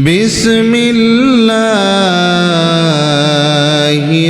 بسم الله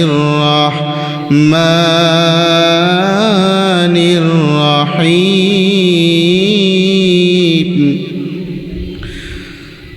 الرحمن الرحيم.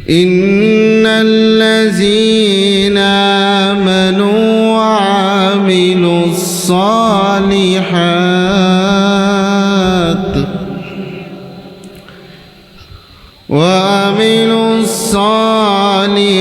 إن الذين آمنوا وعملوا الصالحات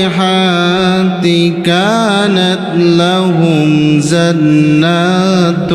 الصالحات كانت لهم جنات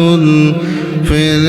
الفردوس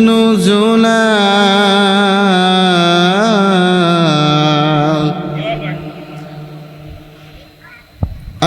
نزلا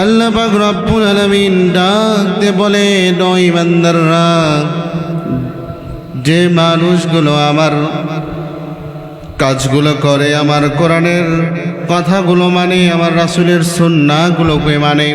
আল্লাহ পাক রব্বুল আলামিন ডাকতে বলে নয় বান্দাররা যে মানুষগুলো আমার কাজগুলো করে আমার কোরআনের কথাগুলো মানে আমার রাসূলের সুন্নাহগুলোকে মানে।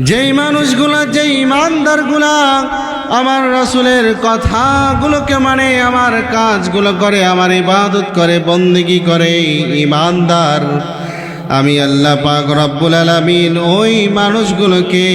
যেই মানুষগুলো, যেই ইমানদারগুলা আমার রাসুলের কথাগুলোকে মানে আমার কাজগুলো করে, আমার ইবাদত করে, বন্দিগি করে, ইমানদার, আমি আল্লাহ পাক রব্বুল আলামিন ওই মানুষগুলোকে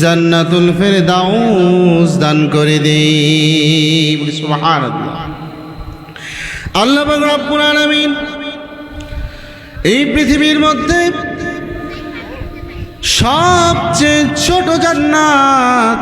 জান্নাতুল ফেরদাউস দান করে দেই। সুবহানাল্লাহ। আল্লাহ রব্বুল এই পৃথিবীর মধ্যে সবচেয়ে ছোট জান্নাত,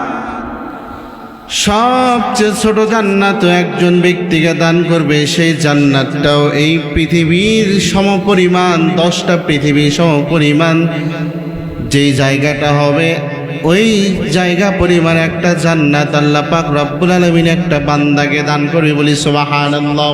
সবচেয়ে ছোট জান্নাত একজন ব্যক্তিকে দান করবে, সেই জান্নাতটাও এই পৃথিবীর সমপরিমাণ, দশটা পৃথিবীর সমপরিমাণ, যেই জায়গাটা হবে ওই জায়গা পরিমাণ একটা জান্নাত আল্লাহ পাক রব্বুল আলমিন একটা বান্দাকে দান করবে বলি সুবহানাল্লাহ।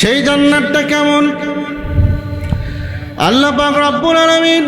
সেই জান্নাতটা কেমন? আল্লাহ পাক রব্বুল আলামিন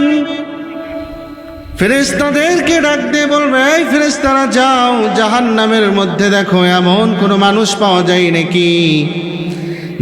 ফেরেশতাদেরকে ডাক দিয়ে বলবে, এই ফেরেশতারা যাও, জাহান্নামের মধ্যে দেখো, এমন কোনো মানুষ পাওয়া যায় নাকি?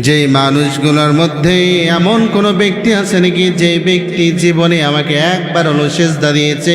যে মানুষগুলোর মধ্যে এমন কোনো ব্যক্তি আছে নাকি যে ব্যক্তি জীবনে আমাকে একবার সেজদা দিয়েছে,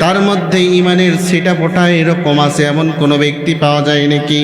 তার মধ্যে ইমানের ছিটা ফোটা এরকম আছে, এমন কোনো ব্যক্তি পাওয়া যায় নাকি?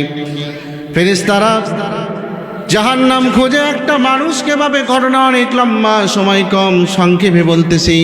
ফেরেশতারা জাহান্নাম খুঁজে একটা মানুষকে ভাবে ঘটনা অনেক লম্বা, সময় কম, সংক্ষেপে বলতেছি।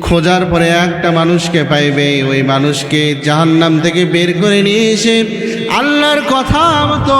খোঁজার পরে একটা মানুষকে পাইবে, ওই মানুষকে জাহান্নাম থেকে বের করে নিয়ে এসে আল্লাহর কথা মতো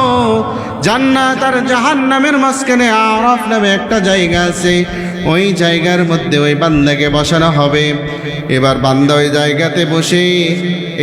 জান্নাত আর জাহান্নামের মাঝখানে আরফ নামে একটা জায়গা আছে। ওই জায়গার মধ্যে ওই বান্দাকে বসানো হবে। এবার বান্দা ওই জায়গাতে বসে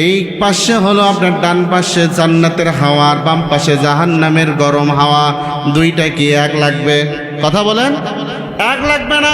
এই পাশে হলো আপনার ডান পাশে জান্নাতের হাওয়া আর বাম পাশে জাহান্নামের গরম হাওয়া। দুইটা কি এক লাগবে? কথা বলেন? এক লাগবে না।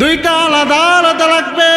দুইটা আলাদা আলাদা লাগবে।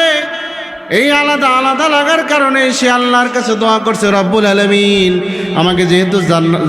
এই আলাদা আলাদা লাগার কারণে সে আল্লাহর কাছে দোয়া করছে, রব্বুল আলমিন, আমাকে যেহেতু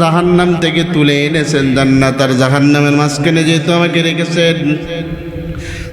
জাহান্নাম থেকে তুলে এনেছেন জান্নাত, আর জাহান্নামের মাঝখানে যেহেতু আমাকে রেখেছেন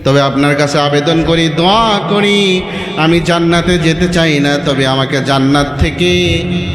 তবে আপনার কাছে আবেদন করি, দোয়া করি। আমি জান্নাতে যেতে চাই না, তবে আমাকে জান্নাত থেকে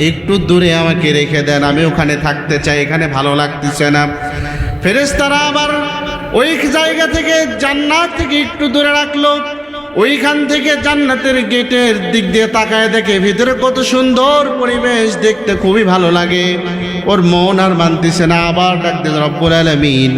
একটু দূরে আমাকে রেখে দেন। আমি ওখানে থাকতে চাই, এখানে ভালো লাগতেছে না। ফেরেস্তারা আবার ওই জায়গা থেকে জান্নাত থেকে একটু দূরে রাখল। ওইখান থেকে জান্নাতের গেটের দিক দিয়ে তাকায় দেখে ভিতরে কত সুন্দর পরিবেশ দেখতে খুবই ভালো লাগে। ওর মন আর মানতেছে না, আবার ডাকতে রব্বুল আলমিন,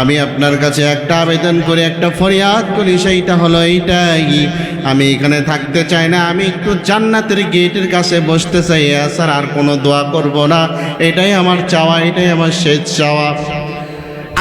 আমি আপনার কাছে একটা আবেদন করে, একটা ফরিয়াদ করি, সেইটা হলো এইটাই। আমি এখানে থাকতে চাই না, আমি একটু জান্নাতের গেটের কাছে বসতে চাই স্যার আর কোনো দোয়া করব না। এটাই আমার চাওয়া, এটাই আমার শেষ চাওয়া।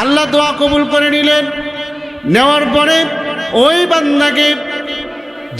আল্লাহ দোয়া কবুল করে নিলেন। নেওয়ার পরে ওই বান্দাকে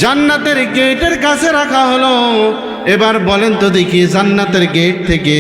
জান্নাতের গেটের কাছে রাখা হলো। এবার বলেন তো দেখি জান্নাতের গেট থেকে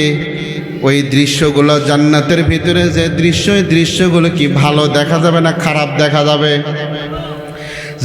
ওই দৃশ্যগুলো জান্নাতের ভিতরে যে দৃশ্য, এই দৃশ্যগুলো কি ভালো দেখা যাবে না খারাপ দেখা যাবে?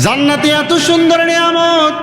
জান্নাতে এত সুন্দর নিয়ামত,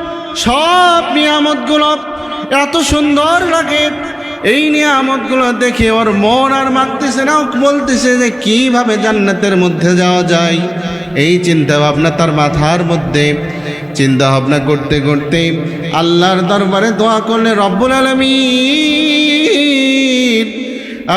সব নিয়ামতগুলো এত সুন্দর লাগে। এই নিয়ামতগুলো দেখে ওর মন আর মানতেছে না বলতেছে যে কীভাবে জান্নাতের মধ্যে যাওয়া যায়? এই চিন্তা ভাবনা তার মাথার মধ্যে। চিন্তা ভাবনা করতে করতে আল্লাহর দরবারে দোয়া করলে রব্বুল আলমিন,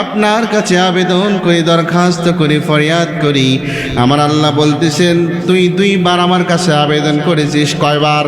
আপনার কাছে আবেদন করি, দরখাস্ত করি, ফরিয়াদ করি। আমার আল্লাহ বলতেছেন, তুই দুইবার আমার কাছে আবেদন করেছিস। কয়বার?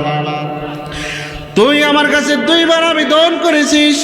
তুই আমার কাছে দুইবার আবেদন করেছিস।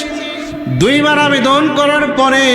দুইবার আবেদন করার পরে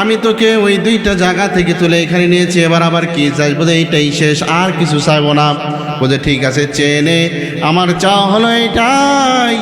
আমি তোকে ওই দুইটা জায়গা থেকে তুলে এখানে নিয়েছি। এবার আবার কি চাই? বোধ এইটাই শেষ, আর কিছু চাইব না। বোধ ঠিক আছে, চেনে। আমার চাওয়া হলো এটাই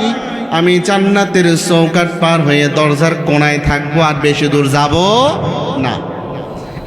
আমি জান্নাতের চৌকাট পার হয়ে দরজার কোনায় থাকব আর বেশি দূর যাব না।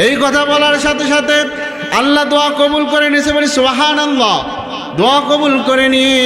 এই কথা বলার সাথে সাথে আল্লাহ দোয়া কবুল করে নিয়েছে, বলি সোহান আল্লাহ দোয়া কবুল করে নিয়ে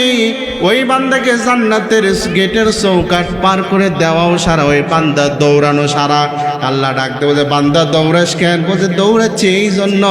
ওই বান্দাকে জান্নাতের গেটের চৌকাট পার করে দেওয়াও সারা। ওই বান্দা দৌড়ানো সারা। আল্লাহ ডাকতে যে বান্দা, দৌড়াস কেন? বলছে, দৌড়াচ্ছে এই জন্য।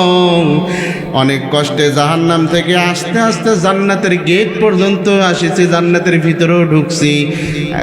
অনেক কষ্টে জাহান্নাম থেকে আস্তে আস্তে জান্নাতের গেট পর্যন্ত আসেছি, জান্নাতের ভিতরেও ঢুকছি।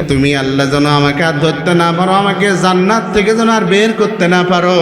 তুমি আল্লাহ যেন আমাকে আর ধরতে না পারো, আমাকে জান্নাত থেকে যেন আর বের করতে না পারো।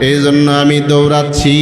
এই জন্য আমি দৌড়াচ্ছি।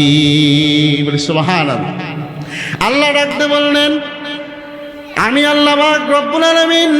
বলি সুবাহান আল্লাহ ডাকতে বললেন, আমি আল্লাহ রব্বুল আলমিন,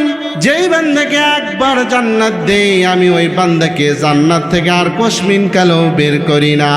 যেই বান্দাকে একবার জান্নাত দেই, আমি ওই বান্দাকে জান্নাত থেকে আর কসমিন কালো বের করি না।